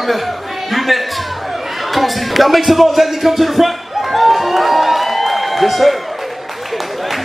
come here. You next. Come on, see. Y'all make some noise as you come to the front. Yes, sir.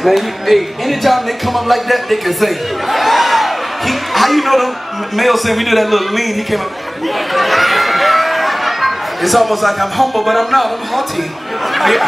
Man, you, hey, anytime they come up like that, they can say. He, how you know the male saying we do that little lean? He came up. It's almost like I'm humble, but I'm not. I'm haughty. Yeah.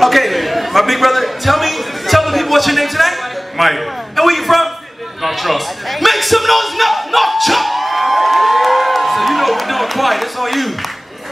Okay, my big brother, tell me, tell the people what's your name tonight? Mike, And where you from? not trust.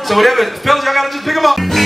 So whatever, fellas, y'all gotta just pick them up.